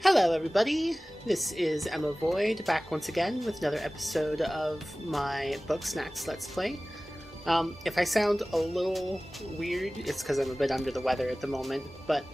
Hello, everybody. This is Emma Void back once again with another episode of my Bugsnax Let's Play. Um, if I sound a little weird, it's because I'm a bit under the weather at the moment, but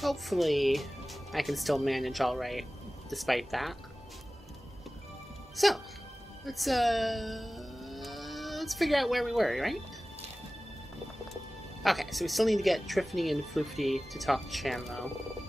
hopefully I can still manage alright despite that. So, let's, uh, let's figure out where we were, right? Okay, so we still need to get Triffany and Floofty to talk to Chandlo.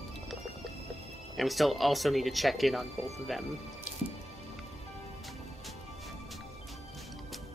And we still also need to check in on both of them.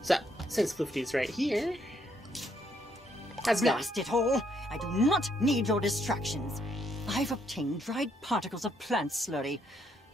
So, since Floofty's right here, going? Blast it all! I do not need your distractions. I've obtained dried particles of plant slurry,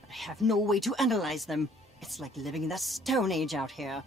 but I have no way to analyze them. It's like living in the Stone Age out here.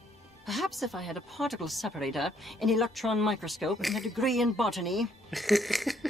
Perhaps if I had a particle separator, an electron microscope, and a degree in botany.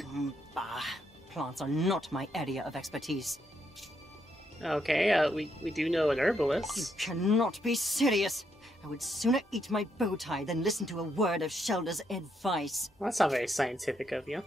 Mm, bah, plants are not my area of expertise. Okay, uh, we, we do know an herbalist. You cannot be serious. I would sooner eat my bow tie than listen to a word of Shelda's advice. Well, that's not very scientific of you.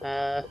Uh,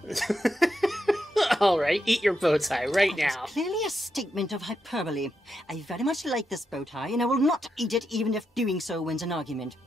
alright, eat your bow tie right now. Clearly a statement of hyperbole. I very much like this bow tie, and I will not eat it even if doing so wins an argument.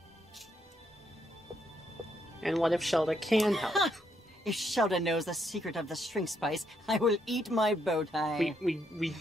And what if Shelda can help? If Shelda knows the secret of the shrink spice, I will eat my bow tie. We, we, we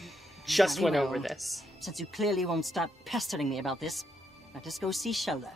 just went well. over this. Since you clearly won't stop pestering me about this, let us go see Shelda.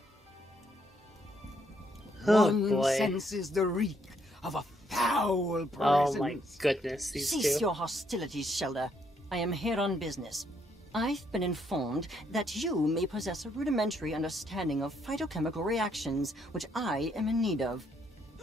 Oh One boy. senses the reek of a foul Oh my goodness, these Cease two. your hostilities, Shelda. I am here on business. I've been informed that you may possess a rudimentary understanding of phytochemical reactions, which I am in need of.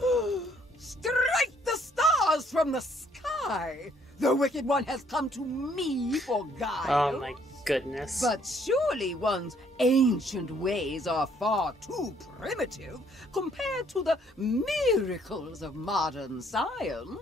Strike the stars from the sky! The wicked one has come to me for guile. Oh my goodness. But surely one's ancient ways are far too primitive compared to the miracles of modern science.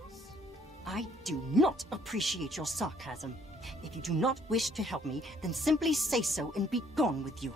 I do not appreciate your sarcasm. If you do not wish to help me, then simply say so and be gone with you.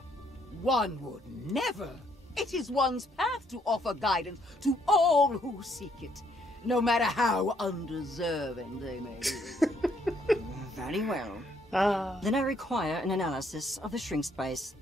One would never. It is one's path to offer guidance to all who seek it, no matter how undeserving they may be. Very well. Ah, Then I require an analysis of the shrink spice.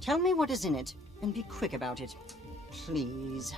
Tell me what is in it, and be quick about it. Please.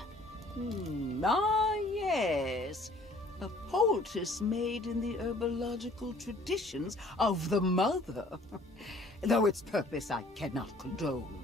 Hmm, ah, yes. A poultice made in the herbological traditions of the mother. Though its purpose I cannot condone.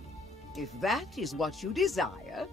If that is what you desire,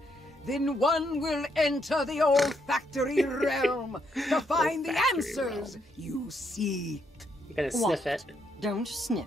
then one will enter the olfactory realm to find the answers realm. you seek. I'm gonna What? sniff it. Don't sniff.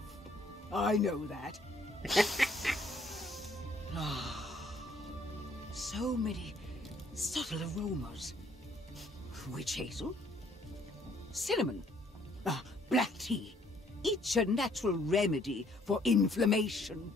I know that. so many subtle aromas. Witch hazel, cinnamon, ah, black tea, each a natural remedy for inflammation.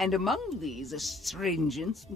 And among these astringents,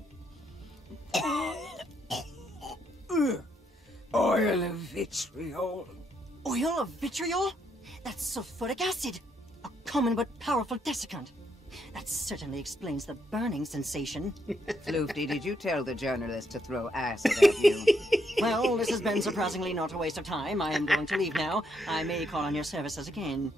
oil of vitriol. Oil of vitriol? That's sulfuric acid. A common but powerful desiccant. That certainly explains the burning sensation. Floofty, did you tell the journalist to throw acid at you? Well, this has been surprisingly not a waste of time. I am going to leave now. I may call on your services again.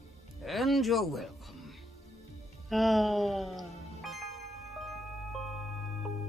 and you're welcome. Uh...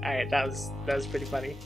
Alright, that was that was pretty funny.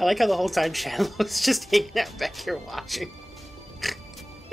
I like how the whole time Chandlo was just hanging out back here watching.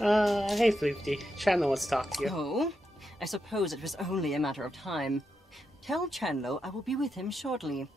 uh, hey Floofty. Chandlo wants to talk to you. Oh? I suppose it was only a matter of time. Tell Chandlo I will be with him shortly.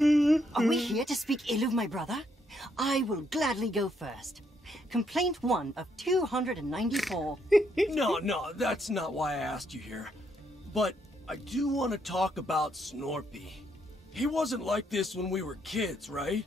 Are we here to speak ill of my brother? I will gladly go first. Complaint one of 294. No, no, that's not why I asked you here. But I do want to talk about Snorpy. He wasn't like this when we were kids, right?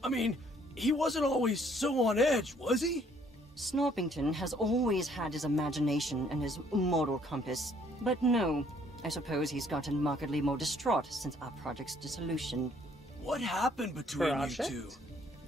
I mean, he wasn't always so on edge, was he? Snorpington has always had his imagination and his moral compass. But no, I suppose he's gotten markedly more distraught since our project's dissolution. What happened between Project? you two?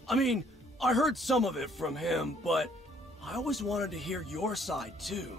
I mean, I heard some of it from him, but I always wanted to hear your side too.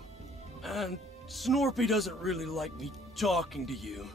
And Snorpy doesn't really like me talking to you.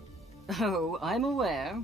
Oh, I'm aware.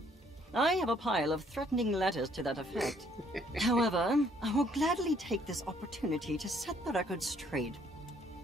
I have a pile of threatening letters to that effect. However, I will gladly take this opportunity to set the record straight.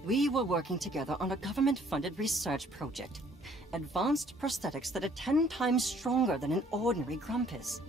We were working together on a government-funded research project. Advanced prosthetics that are ten times stronger than an ordinary Grumpus.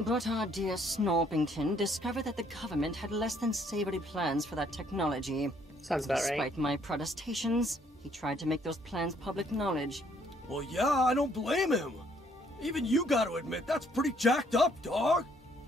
But our dear Snorpington discovered that the government had less than savory plans for that technology. Sounds about Despite right. my protestations, he tried to make those plans public knowledge. Well, yeah, I don't blame him. Even you gotta admit, that's pretty jacked up, dog.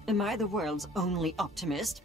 Am I the world's only optimist?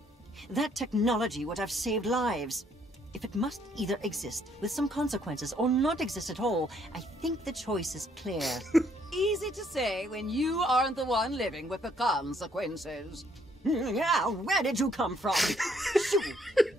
That technology would have saved lives. If it must either exist with some consequences or not exist at all, I think the choice is clear. Easy to say when you aren't the one living with the consequences. Mm, yeah, where did you come from? Shoo.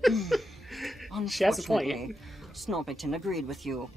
Mm. She has a point. Snorpington agreed with you.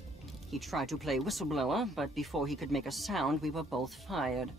He tried to play whistleblower, but before he could make a sound, we were both fired.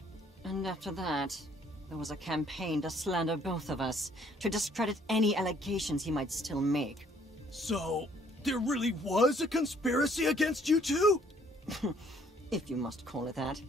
And after that, there was a campaign to slander both of us, to discredit any allegations he might still make. So, there really was a conspiracy against you two? If you must call it that.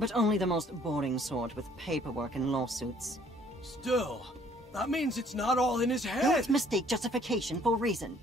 But only the most boring sort with paperwork and lawsuits. Still, that means it's not all in his head. Don't mistake justification for reason.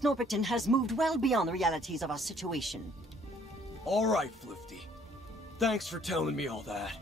Snorpington has moved well beyond the realities of our situation. All right, Floofty. Thanks for telling me all that.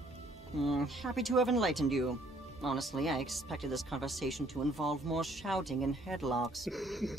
Hmm, happy to have enlightened you. Honestly, I expected this conversation to involve more shouting and headlocks.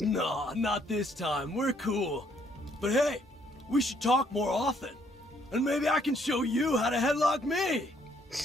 Nah, not this time. We're cool. But hey, we should talk more often. And maybe I can show you how to headlock me.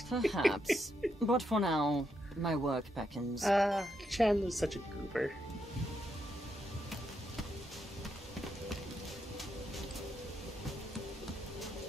Perhaps. but for now, my work beckons. Uh, Chandlo's such a goober.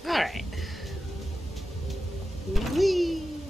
Alright. Whee!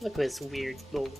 Look at this weird little...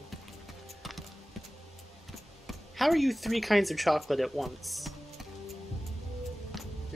How are you three kinds of chocolate at once?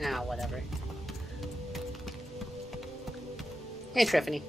Ah, whatever. Hey, Triffany.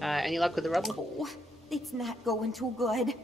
Uh, any luck with the rubble? Oh, it's not going too good.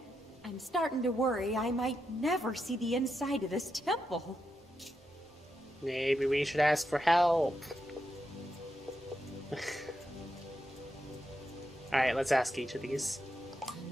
I'm starting to worry I might never see the inside of this temple. Maybe we should ask for help. Alright, let's ask each of these.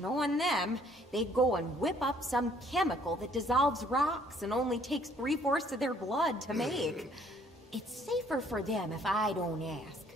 Knowing them, they'd go and whip up some chemical that dissolves rocks and only takes three-fourths of their blood to make. it's safer for them if I don't ask.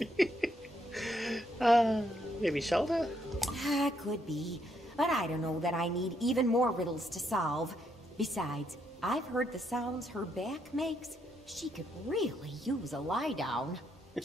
Uh, maybe Shelda? Ah, could be. But I don't know that I need even more riddles to solve. Besides, I've heard the sounds her back makes. She could really use a lie down.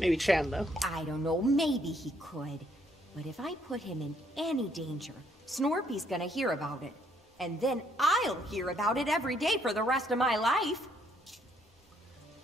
Maybe Chandlo. I don't know, maybe he could. But if I put him in any danger, Snorpy's gonna hear about it. And then I'll hear about it every day for the rest of my life.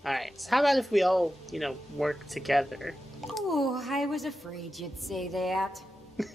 Alright, so how about if we all, you know, work together? Oh, I was afraid you'd say that.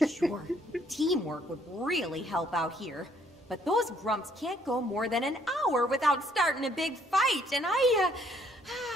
Sure, teamwork would really help out here. But those grumps can't go more than an hour without starting a big fight, and I, uh,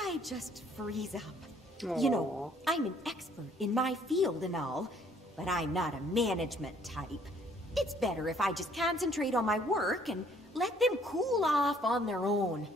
I just freeze up. You know, I'm an expert in my field and all, but I'm not a management type. It's better if I just concentrate on my work and let them cool off on their own.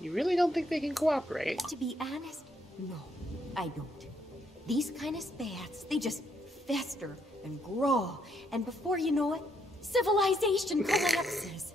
You really don't think they can cooperate? To be honest, no, I don't. These kind of spats, they just fester and grow, and before you know it, civilization collapses.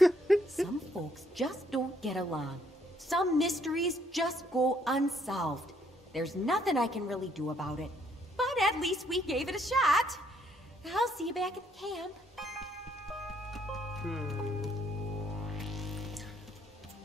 Look, some folks just don't get along. Some mysteries just go unsolved. There's nothing I can really do about it. But at least we gave it a shot. I'll see you back at the camp. Hmm.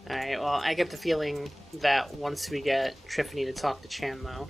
Alright, well, I get the feeling that once we get Triffany to talk to Chandlo...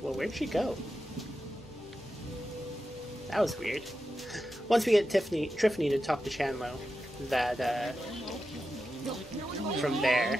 Well, where'd she go? That was weird. Once we get Tiffany, Triffany to talk to Chandlo, that, uh... From there,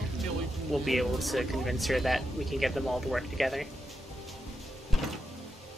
we'll be able to convince her that we can get them all to work together.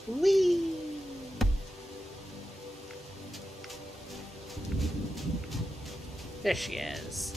Whee! There she is.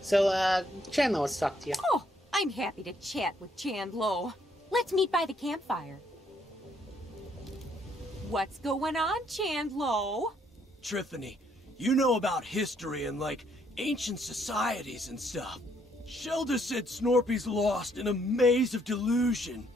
So, uh, Chandlo wants to talk to you. Oh, I'm happy to chat with Chandlo. Let's meet by the campfire. What's going on, Chandlo? Triffany, You know about history and, like, ancient societies and stuff. Shelda said Snorpy's lost in a maze of delusion.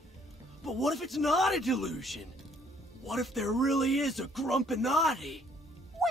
But what if it's not a delusion? What if there really is a Grumpinati?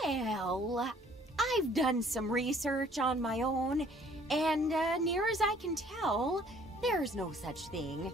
Well, I've done some research on my own, and uh, near as I can tell, there's no such thing.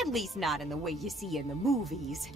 At least not in the way you see in the movies.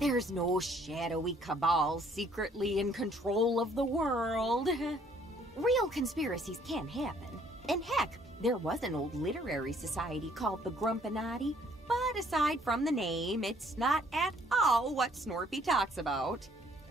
There's no shadowy cabal secretly in control of the world. Real conspiracies can happen. And heck, there was an old literary society called the Grumpinati, but aside from the name, it's not at all what Snorpy talks about.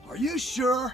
Are you sure?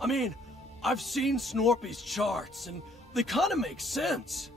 I mean, I've seen Snorpy's charts, and they kind of make sense.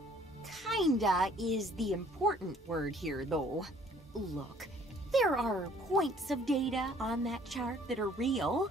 Kinda is the important word here, though. Look, there are points of data on that chart that are real,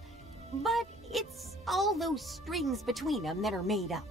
but it's all those strings between them that are made up.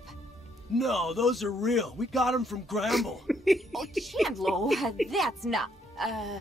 No, those are real. We got them from Gramble. Oh, Chandlo, that's not, uh,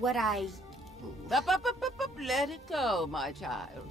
what I. Up, up, up, up, up, let it go, my child.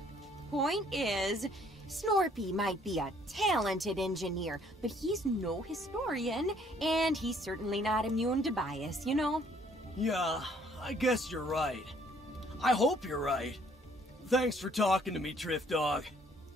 Point is, Snorpy might be a talented engineer, but he's no historian, and he's certainly not immune to bias, you know? yeah, I guess you're right. I hope you're right. Thanks for talking to me, Triff Dog.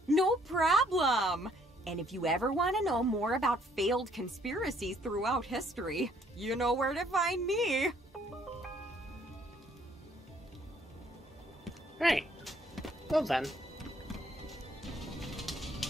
No problem. And if you ever want to know more about failed conspiracies throughout history, you know where to find me. Right. Well then.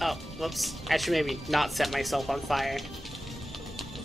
Oh, whoops. I should maybe not set myself on fire.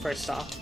First off.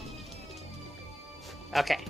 Okay.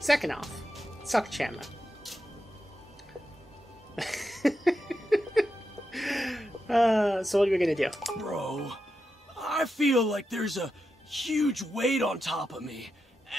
Second off. Suck Chandlo. uh, so what are we gonna do? Bro, I feel like there's a huge weight on top of me,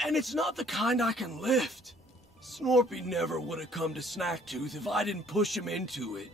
and it's not the kind I can lift. Snorpy never would have come to Snaktooth if I didn't push him into it.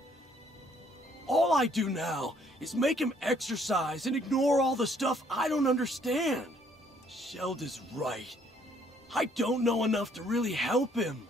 All I do now is make him exercise and ignore all the stuff I don't understand. Shelda's right. I don't know enough to really help him.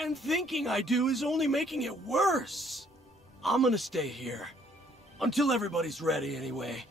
And thinking I do is only making it worse. I'm gonna stay here. Until everybody's ready, anyway.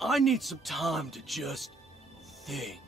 I need some time to just think.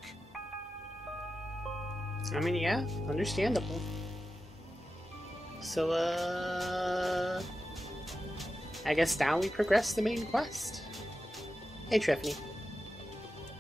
I mean, yeah, understandable. So, uh... I guess now we progress the main quest. Hey, Triffany.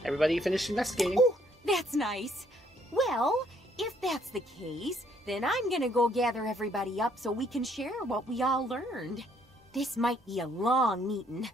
Everybody finished investigating? Oh, that's nice. Well, if that's the case, then I'm gonna go gather everybody up so we can share what we all learned. This might be a long meeting,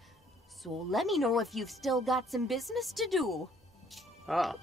so let me know if you've still got some business to do. Oh.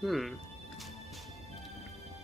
Hmm.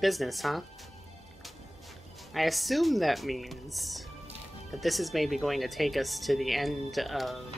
Business, huh? I assume that means that this is maybe going to take us to the end of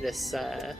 this, uh...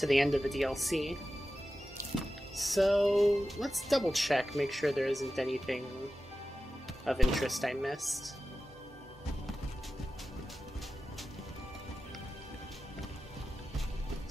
to the end of the DLC. So, let's double check, make sure there isn't anything of interest I missed.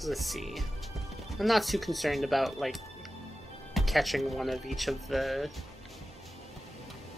Let's see. I'm not too concerned about, like, catching one of each of the...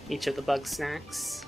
each of the Bugsnax.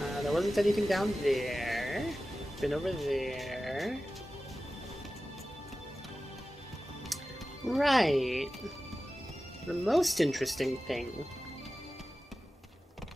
Uh, there wasn't anything down there. Been over there. Right. The most interesting thing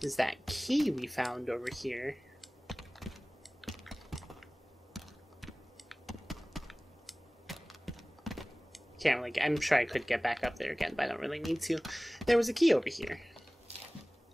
is that key we found over here. Can't really. I'm sure I could get back up there again, but I don't really need to. There was a key over here.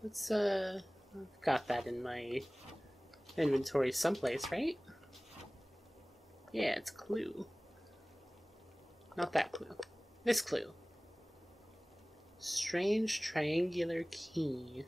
Let's uh, I've got that in my inventory someplace, right? Yeah, it's clue. Not that clue. This clue. Strange triangular key.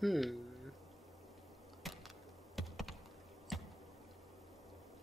Hmm.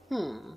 Hmm.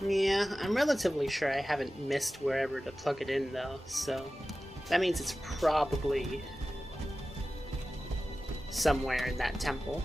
Yeah, I'm relatively sure I haven't missed wherever to plug it in though, so that means it's probably somewhere in that temple,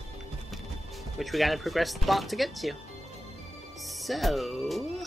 which we gotta progress the plot to get to. So...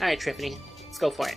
Alright, Triffany, let's go for it.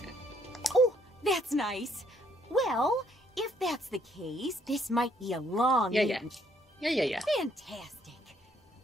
Oh, that's nice. Well, if that's the case, this might be a long Yeah, yeah. meeting. Yeah, yeah, yeah. Fantastic.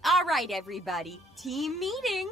All right, everybody. Team meeting.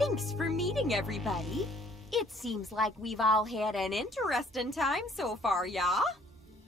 Thanks for meeting, everybody. It seems like we've all had an interesting time so far, yeah?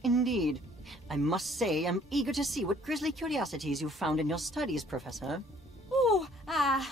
Indeed. I must say, I'm eager to see what grisly curiosities you've found in your studies, Professor. Ooh, uh,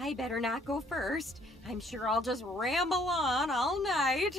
I better not go first. I'm sure I'll just ramble on all night.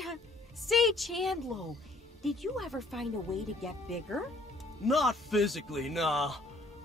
Say, Chandlo, did you ever find a way to get bigger? Not physically, nah.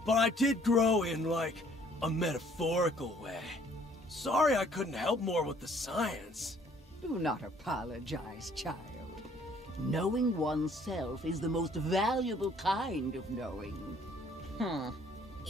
But I did grow in, like, a metaphorical way. Sorry I couldn't help more with the science. Do not apologize, child. Knowing oneself is the most valuable kind of knowing. Hmm.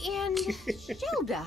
And, Shelda,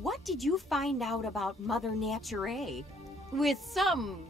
what did you find out about Mother Nature? With some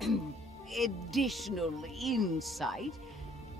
additional insight,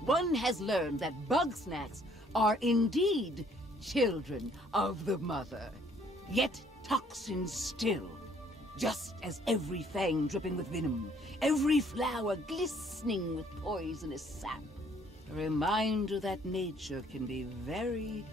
one has learned that Bugsnax are indeed children of the mother, yet toxins still. Just as every fang dripping with venom, every flower glistening with poisonous sap. A reminder that nature can be very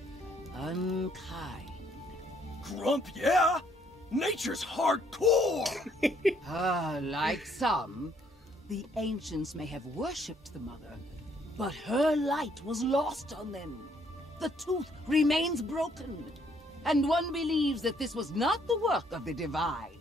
unkind. Grump, yeah? Nature's hardcore! Ah, like some, the ancients may have worshipped the mother, but her light was lost on them. The tooth remains broken, and one believes that this was not the work of the divine.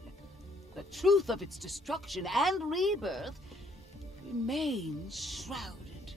The truth of its destruction and rebirth remains shrouded.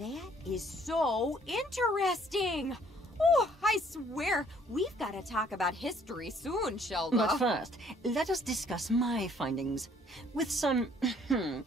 That is so interesting. Oh, I swear, we've got to talk about history soon, Shelda. But first, let us discuss my findings. With some hmm,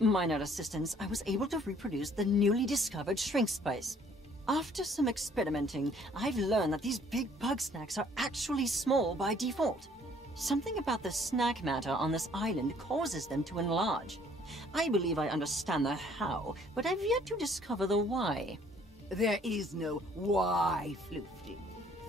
minor assistance, I was able to reproduce the newly discovered shrink spice. After some experimenting, I've learned that these big Bugsnax are actually small by default. Something about the snack matter on this island causes them to enlarge. I believe I understand the how, but I've yet to discover the why. There is no why, Floofty.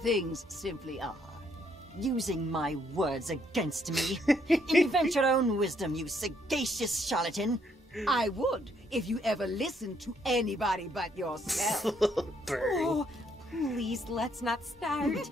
Things simply are. Using my words against me. Invent your own wisdom, you sagacious charlatan. I would if you ever listened to anybody but yourself. Oh, please, let's not start.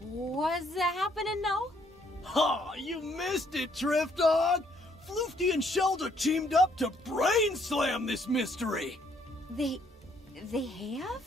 What's happening now? Ha! You missed it, Triff Dog! Floofty and Shelda teamed up to brain slam this mystery! They. they have?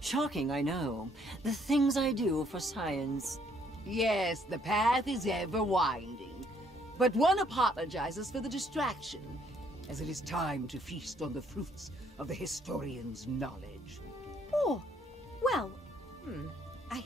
Shocking, I know. The things I do for science. yes, the path is ever winding. But one apologizes for the distraction, as it is time to feast on the fruits of the historian's knowledge. Oh, well, hmm. I.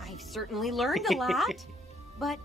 I've certainly learned a lot. but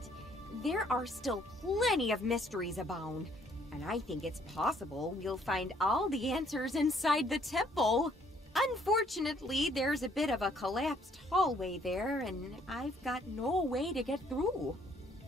there are still plenty of mysteries abound. And I think it's possible we'll find all the answers inside the temple. Unfortunately, there's a bit of a collapsed hallway there, and I've got no way to get through.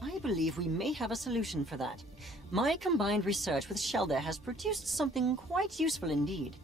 I believe we may have a solution for that. My combined research with Shelda has produced something quite useful indeed.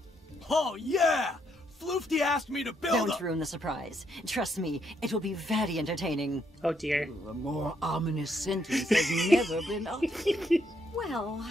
Oh, yeah! Floofty asked me to build Don't a- ruin the surprise. Trust me, it will be very entertaining. Oh dear. A more ominous sentence has never been uttered. Well,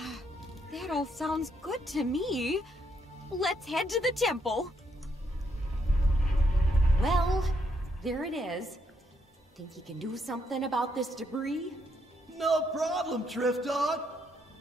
that all sounds good to me. Let's head to the temple. Well, there it is. Think you can do something about this debris? No problem, Triff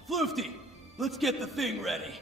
Floofty, let's get the thing ready.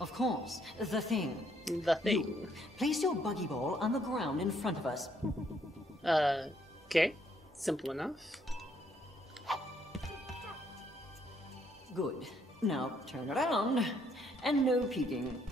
Of course, the thing. The thing. Place your buggy ball on the ground in front of us. Uh, okay. Simple enough. Good. Now turn around. And no peeking.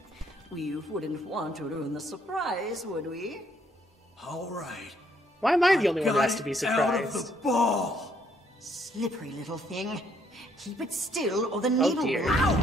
We wouldn't want to ruin the surprise, would we? All right. Why am I the only one who has to be it Out of surprised? the ball! Slippery little thing. Keep it still or the Oh needle dear. will... Ow!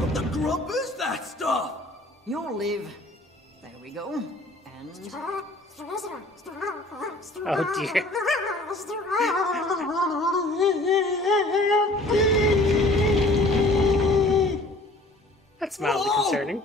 What the grump is that stuff? You'll live. There we go. And... Oh dear. That's mildly Whoa! concerning.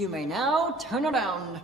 You may now turn around.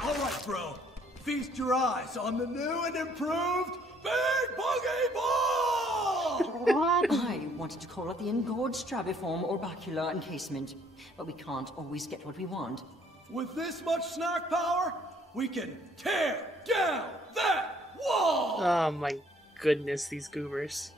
All right, bro. Feast your eyes on the new and improved Big Boogie Ball! I wanted to call it the engorged strabiform orbicular encasement, but we can't always get what we want. With this much snack power, we can tear down that wall! Oh my goodness, these goobers.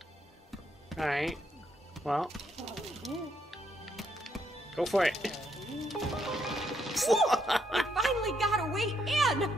Alright. Well. Go for it. Finally got a way in!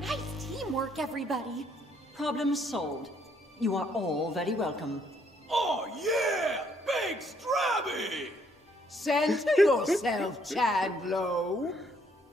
Nice teamwork, everybody. Problem solved. You are all very welcome. Oh yeah! Big Strabby! Center yourself, Chandlo.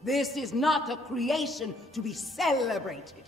This is not a creation to be celebrated,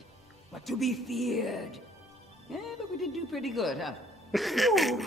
but to be feared. Yeah, but we did do pretty good, huh? Ooh,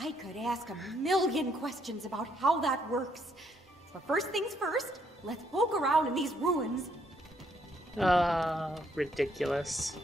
I could ask a million questions about how that works. But first things first, let's poke around in these ruins. Uh, ridiculous.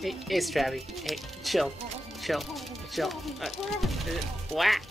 Hey, hey. Hey, chill. Chill. Chill. Uh, uh, whack!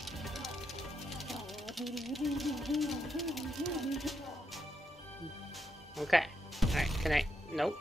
Okay. Alright, can I... Nope.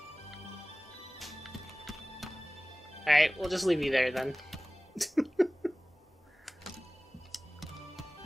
Alright, we'll just leave you there then.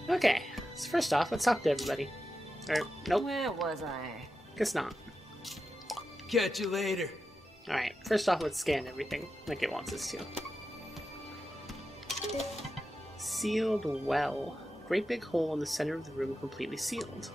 Okay, so first off, let's talk to everybody. Or, nope, Where was I? guess not. Catch you later. Alright, first off, let's scan everything like it wants us to. Sealed well. Great big hole in the center of the room completely sealed.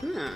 Hmm.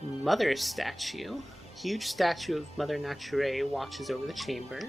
Mother statue. Huge statue of Mother Nature watches over the chamber.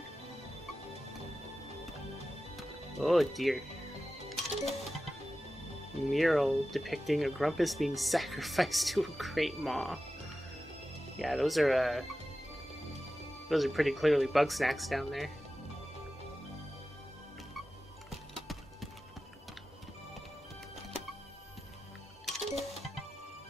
Oh dear. Mural depicting a Grumpus being sacrificed to a great maw. Yeah, those are uh those are pretty clearly Bugsnax down there.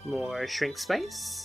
More shrink spice.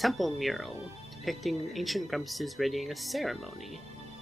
Temple mural depicting ancient Grumpuses readying a ceremony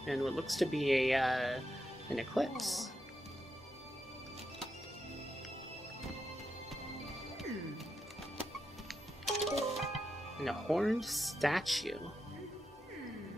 and what looks to be a uh, an eclipse. And a horned statue.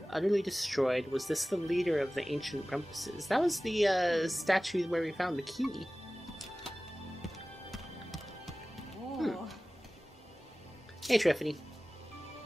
Utterly destroyed. Was this the leader of the ancient Grumpuses? That was the uh, statue where we found the key. Oh, Hey, Triffany.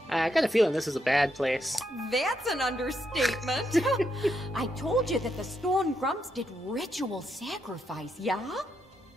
I got a feeling this is a bad place. that's an understatement. I told you that the stone grumps did ritual sacrifice, yeah?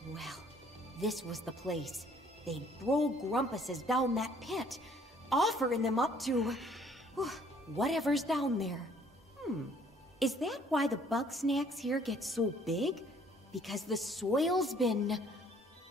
Well, this was the place. They'd throw grumpuses down that pit, offering them up to whew, whatever's down there. Hmm. Is that why the Bugsnax here get so big? Because the soil's been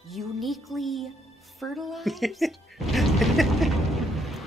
uniquely fertilized?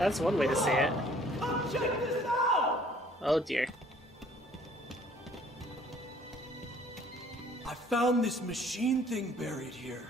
That's one way to say it. Come check this out! Oh dear. I found this machine thing buried here.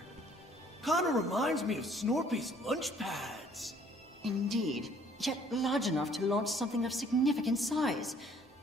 Kinda reminds me of Snorpy's lunch pads. Indeed, yet large enough to launch something of significant size.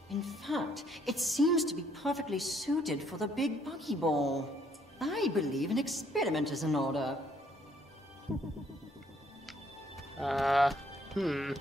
In fact, it seems to be perfectly suited for the big buggy ball. I believe an experiment is in order. Uh, hmm.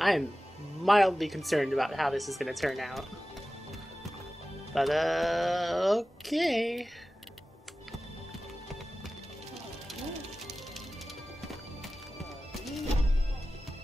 I am mildly concerned about how this is going to turn out. But, uh, okay.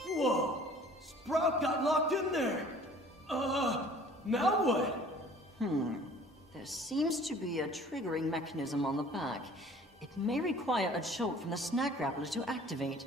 Whoa! Sprout got locked in there! Uh, now what? Hmm. There seems to be a triggering mechanism on the back. It may require a jolt from the snack grappler to activate.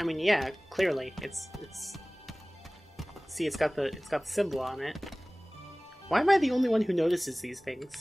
I mean, yeah, clearly it's it's. See, it's got the it's got the symbol on it. Why am I the only one who notices these things?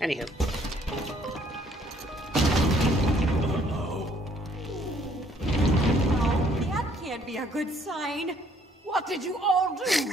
Anywho, oh, that can't be a good sign. What did you all do? so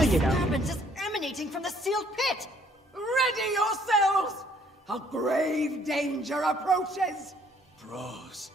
you know. disturbance is emanating from the sealed pit! Ready yourselves! A grave danger approaches! Bros,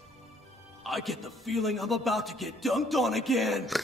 I get the feeling I'm about to get dunked on again.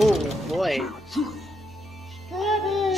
Oh boy.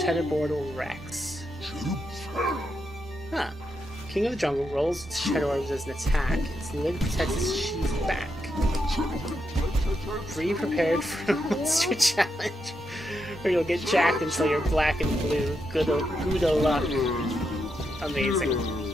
Cheddarboard Rex. Huh. King of the Jungle rolls its cheddar orbs as an attack. Its lid protects its cheese back. Be prepared for a monster challenge, where you'll get jacked until you're black and blue. Good, o- good o' luck. Amazing.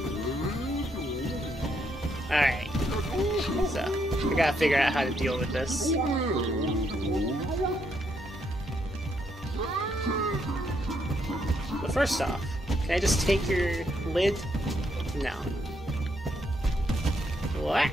Alright. So, we gotta figure out how to deal with this. But first off, can I just take your lid? No. What?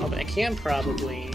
Oh, but I can probably.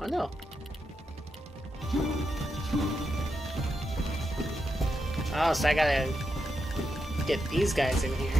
Oh no. Oh, so I gotta get these guys in here.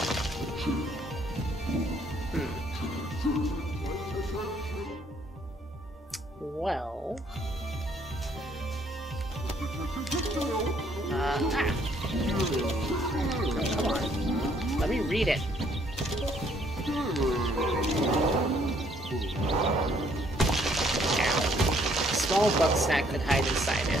It.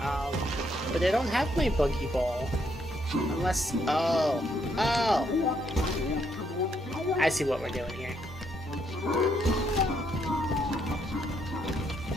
Um, but I don't have my buggy ball. Unless. Oh. Oh! I see what we're doing here.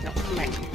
No, come back here.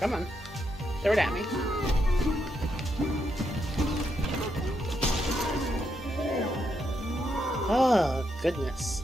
Come on. Throw it at me. Oh, goodness.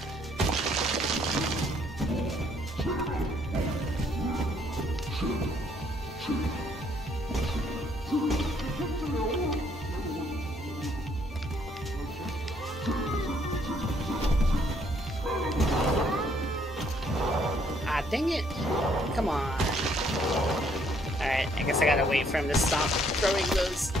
For him to stop throwing those.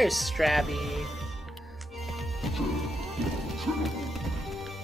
There's Strabby.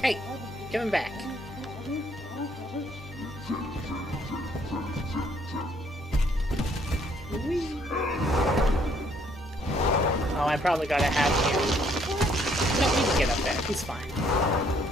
Hey, give him back. Oh, I probably gotta have you. No, can get up there. He's fine.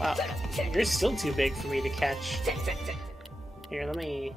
Uh, wow, you're still too big for me to catch. Here, let me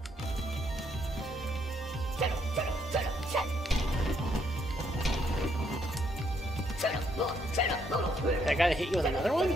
I gotta hit you with another one?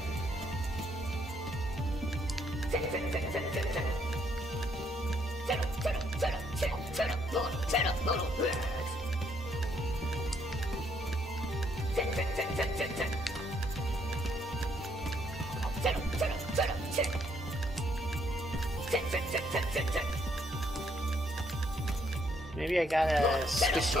I gotta squish you.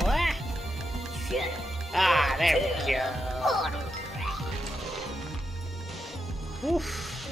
What? Ah, there we go. Oof.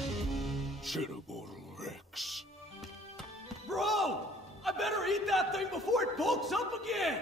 Cinnabottle Rex. Bro! I better eat that thing before it bulks up again!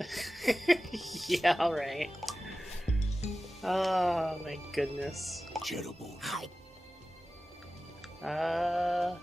yeah, alright. Oh my goodness. Cinnabottle. Uh,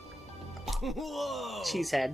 Whoa! cheesehead.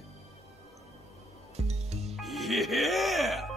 Yeah!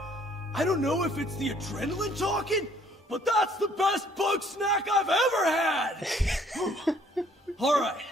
I don't know if it's the adrenaline talking, but that's the best Bugsnak I've ever had! Alright,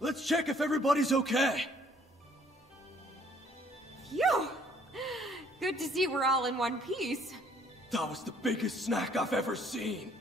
let's check if everybody's okay. Phew! Good to see we're all in one piece. That was the biggest snack I've ever seen.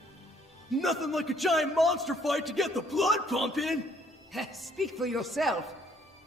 Nothing like a giant monster fight to get the blood pumping! Speak for yourself.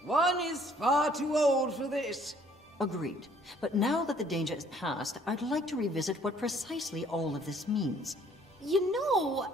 One is far too old for this. Agreed. But now that the danger is past, I'd like to revisit what precisely all of this means. You know,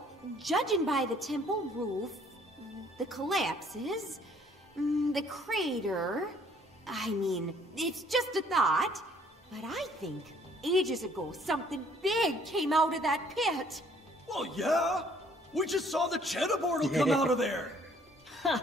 judging by the temple roof, the collapses, mm, the crater, I mean, it's just a thought, but I think ages ago something big came out of that pit. Well, yeah! We just saw the cheddar board come out of there!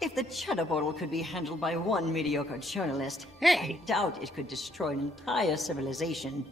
Ha! If the cheddar bottle could be handled by one mediocre journalist, Hey. I doubt it could destroy an entire civilization.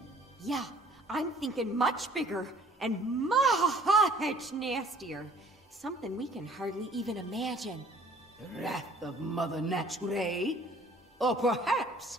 Yeah, I'm thinking much bigger and much nastier. Something we can hardly even imagine. The wrath of Mother Nature? Or perhaps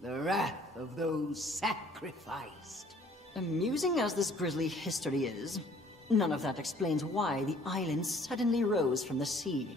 the wrath of those sacrificed? Amusing as this grisly history is, none of that explains why the island suddenly rose from the sea.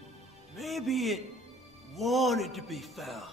Maybe it wanted to be found.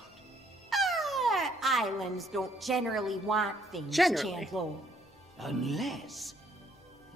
Uh, islands don't generally want things, Generally. Chandlo. Unless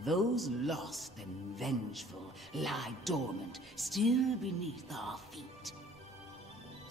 those lost and vengeful lie dormant, still beneath our feet.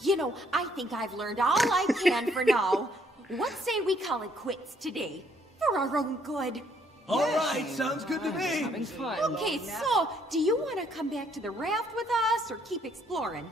You know, I think I've learned all I can for now. What say we call it quits today? For our own good. All right, sounds good to me. Having fun. Okay, so, do you want to come back to the raft with us or keep exploring?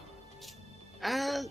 Uh,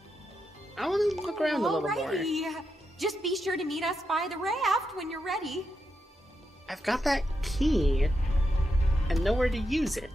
I want to look around a little more. Alrighty. Just be sure to meet us by the raft when you're ready. I've got that key and nowhere to use it.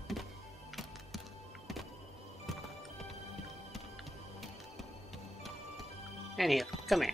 Anywho, come here.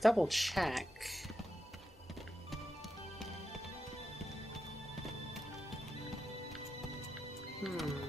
Double check. Hmm.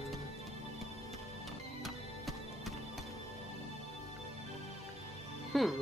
Hmm.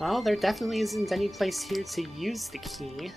Well, there definitely isn't any place here to use the key.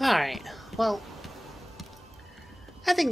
Alright, well,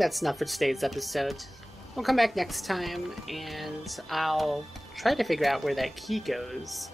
that's enough for today's episode. We'll come back next time, and I'll try to figure out where that key goes,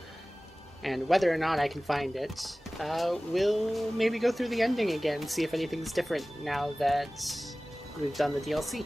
and whether or not I can find it. Uh, we'll maybe go through the ending again, see if anything's different now that we've done the DLC.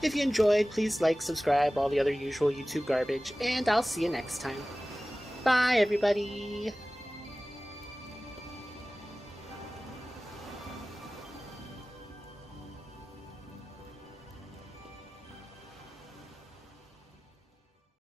If you enjoyed, please like, subscribe, all the other usual YouTube garbage, and I'll see you next time. Bye, everybody!